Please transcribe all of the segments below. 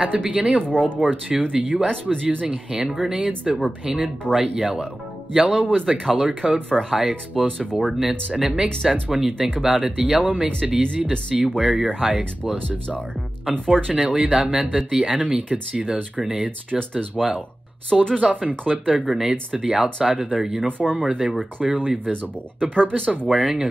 At the beginning of World War II, the US was using hand grenades that were painted bright yellow. Yellow was the color code for high explosive ordnance, and it makes sense when you think about it. The yellow makes it easy to see where your high explosives are. Unfortunately, that meant that the enemy could see those grenades just as well. Soldiers often clipped their grenades to the outside of their uniform where they were clearly visible. The purpose of wearing a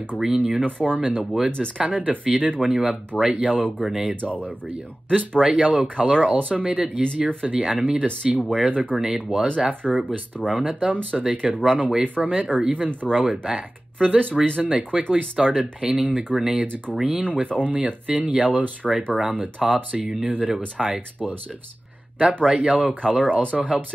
green uniform in the woods is kind of defeated when you have bright yellow grenades all over you. This bright yellow color also made it easier for the enemy to see where the grenade was after it was thrown at them so they could run away from it or even throw it back. For this reason, they quickly started painting the grenades green with only a thin yellow stripe around the top so you knew that it was high explosives. That bright yellow color also helps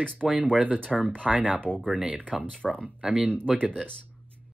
explain where the term pineapple grenade comes from. I mean, look at this.